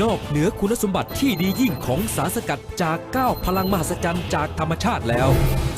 นอกเหนือคุณสมบัติที่ดียิ่งของสารสกัดจาก9พลังมหัศจรรย์จากธรรมชาติแล้ว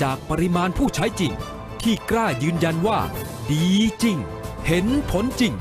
จากปริมาณผู้ใช้จริง ที่กล้ายืนยันว่า ดีจริง เห็นผลจริง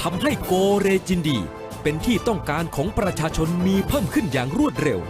ทำให้โกเรจินดี เป็นที่ต้องการของประชาชนมีเพิ่มขึ้นอย่างรวดเร็ว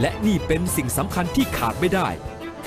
และนี่เป็นสิ่งสำคัญที่ขาดไม่ได้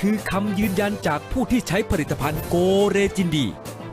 คือคำยืนยันจากผู้ที่ใช้ผลิตภัณฑ์โกเรจินดี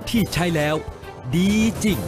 ที่ใช้แล้ว ดีจริง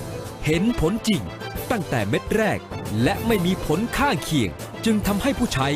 เห็นผลจริง ตั้งแต่เม็ดแรก และไม่มีผลข้างเคียง จึงทำให้ผู้ใช้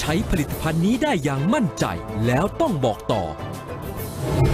ใช้ผลิตภัณฑ์นี้ได้อย่างมั่นใจแล้วต้องบอกต่อ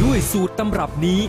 ด้วยสูตรตำรับนี้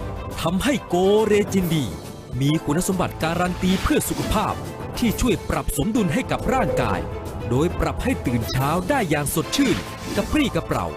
ทำให้โกเรจินดี มีคุณสมบัติการันตีเพื่อสุขภาพ ที่ช่วยปรับสมดุลให้กับร่างกาย โดยปรับให้ตื่นเช้าได้อย่างสดชื่น กระปรี้กระเปร่า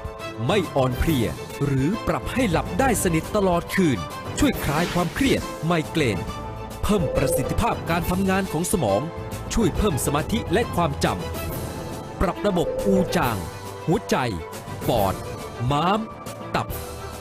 ไม่อ่อนเพลีย หรือปรับให้หลับได้สนิทตลอดคืน ช่วยคลายความเครียดไมเกรน เพิ่มประสิทธิภาพการทำงานของสมอง ช่วยเพิ่มสมาธิและความจำ ปรับระบบอูจาง หัวใจ ปอด ม้าม ตับ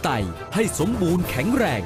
ไตให้สมบูรณ์แข็งแรง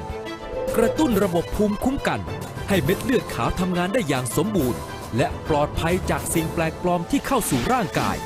กระตุ้นระบบภูมิคุ้มกัน ให้เม็ดเลือดขาวทำงานได้อย่างสมบูรณ์ และปลอดภัยจากสิ่งแปลกปลอมที่เข้าสู่ร่างกาย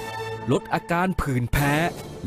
ลดอาการผื่นแพ้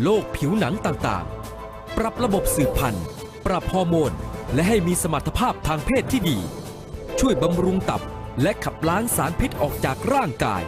โรคผิวหนังต่างๆ ปรับระบบสืบพันธุ์ ปรับฮอร์โมน และให้มีสมรรถภาพทางเพศที่ดี ช่วยบำรุงตับ และขับล้างสารพิษออกจากร่างกาย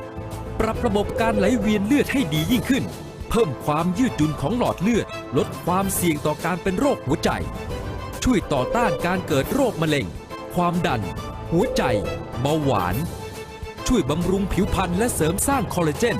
ปรับระบบการไหลเวียนเลือดให้ดียิ่งขึ้น เพิ่มความยืดหยุ่นของหลอดเลือด ลดความเสี่ยงต่อการเป็นโรคหัวใจ ช่วยต่อต้านการเกิดโรคมะเร็ง ความดัน หัวใจ เบาหวาน ช่วยบำรุงผิวพรรณและเสริมสร้างคอลลาเจน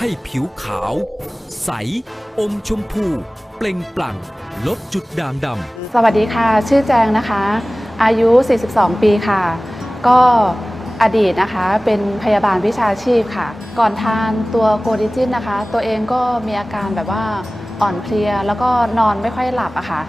ให้ผิวขาว ใส อมชมพู เปล่งปลั่ง ลดจุดด่างดำสวัสดีค่ะ ชื่อแจงนะคะ อายุ 42 ปีค่ะ ก็อดีตนะคะเป็นพยาบาลวิชาชีพค่ะ ก่อนทานตัวโกดิจินนะคะ ตัวเองก็มีอาการแบบว่าอ่อนเพลีย แล้วก็นอนไม่ค่อยหลับอะค่ะ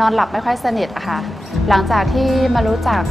นอนหลับไม่ค่อยสนิทอะค่ะ หลังจากที่มารู้จัก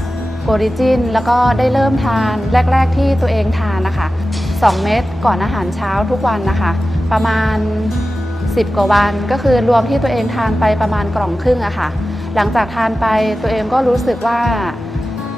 โกดิจินแล้วก็ได้เริ่มทานแรก ๆ ที่ตัวเองทานนะคะ2 เม็ดก่อนอาหารเช้าทุกวันนะคะ ประมาณ 10 กว่าวันก็คือรวมที่ตัวเองทานไปประมาณกล่องครึ่งอะค่ะ หลังจากทานไปตัวเองก็รู้สึกว่า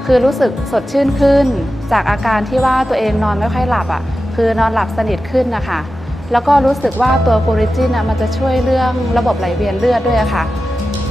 คือรู้สึกสดชื่นขึ้น จากอาการที่ว่าตัวเองนอนไม่ค่อยหลับอะคือนอนหลับสนิทขึ้นนะคะแล้วก็รู้สึกว่าตัวโกริจินอะมันจะช่วยเรื่องระบบไหลเวียนเลือดด้วยะค่ะ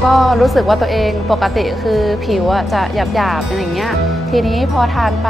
ก็รู้สึกว่าตัวเองปกติคือผิวอะจะหยาบหยาบๆเป็นอย่างเงี้ย ทีนี้พอทานไป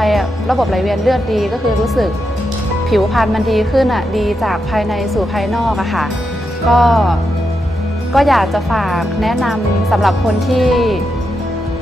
ระบบไหลเวียนเลือดดีก็คือรู้สึกผิวพรรณมันดีขึ้นอะดีจากภายในสู่ภายนอกอะค่ะ ก็ก็อยากจะฝากแนะนำสำหรับคนที่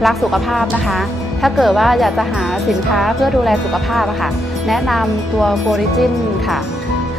รักสุขภาพนะคะ ถ้าเกิดว่าอยากจะหาสินค้าเพื่อดูแลสุขภาพอะค่ะ แนะนำตัวโกริจินค่ะ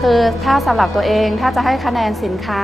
คือถ้าสำหรับตัวเองถ้าจะให้คะแนนสินค้า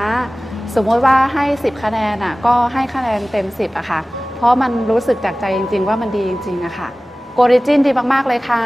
สมมติว่าให้ 10 คะแนนอะก็ให้คะแนนเต็ม 10อะค่ะ เพราะมันรู้สึกจากใจจริง ๆ ว่ามันดีจริงๆอะค่ะโกริจินดีมากๆเลยค่ะ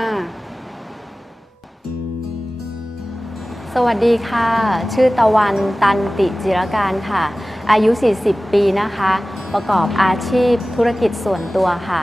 สวัสดีค่ะ ชื่อตะวันตันติจิรการค่ะ อายุ 40 ปีนะคะ ประกอบอาชีพธุรกิจส่วนตัวค่ะ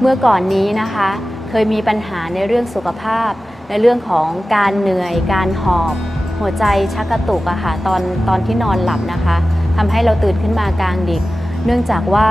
เมื่อก่อนนี้นะคะ เคยมีปัญหาในเรื่องสุขภาพ ในเรื่องของการเหนื่อย การหอบ หัวใจชักกระตุกอะค่ะตอนตอนที่นอนหลับนะคะทำให้เราตื่นขึ้นมากลางดึก เนื่องจากว่า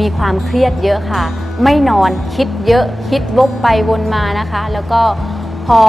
มีความเครียดเยอะค่ะ ไม่นอนคิดเยอะคิดวกไปวนมานะคะ แล้วก็พอ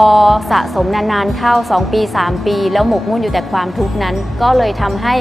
สะสมนานๆเข้า 2 ปี 3 ปี แล้วหมกมุ่นอยู่แต่ความทุกข์นั้น ก็เลยทำให้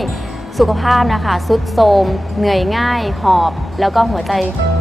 สุขภาพนะคะสุดโทมเหนื่อยง่าย หอบ แล้วก็หัวใจ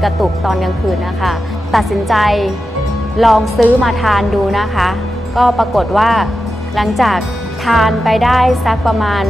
กระตุกตอนกลางคืนนะคะ ตัดสินใจลองซื้อมาทานดูนะคะ ก็ปรากฏว่าหลังจากทานไปได้สักประมาณ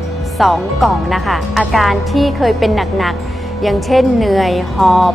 2 กล่องนะคะ อาการที่เคยเป็นหนักๆ อย่างเช่นเหนื่อยหอบ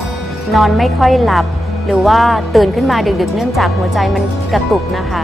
นอนไม่ค่อยหลับ หรือว่าตื่นขึ้นมาดึกๆ เนื่องจากหัวใจมันกระตุกนะคะ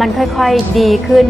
มันค่อยๆดีขึ้น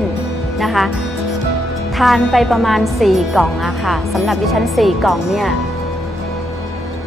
นะคะานไปประมาณ 4 กล่องอะค่ะสำหรับดิฉัน 4 กล่องเนี่ย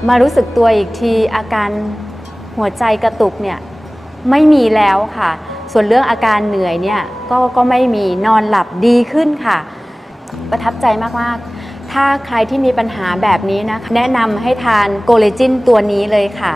มารู้สึกตัวอีกทีอาการหัวใจกระตุกเนี่ยไม่มีแล้วค่ะ ส่วนเรื่องอาการเหนื่อยเนี่ยก็ก็ไม่มีนอนหลับดีขึ้นค่ะ ประทับใจมากๆ ถ้าใครที่มีปัญหาแบบนี้นะคะแนะนำให้ทานโกเลจินตัวนี้เลยค่ะ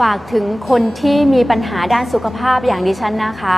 ฝากถึงคนที่มีปัญหาด้านสุขภาพอย่างดิฉันนะคะ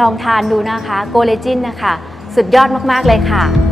ลองทานดูนะคะโกเลจินนะคะ สุดยอดมาก ๆ เลยค่ะ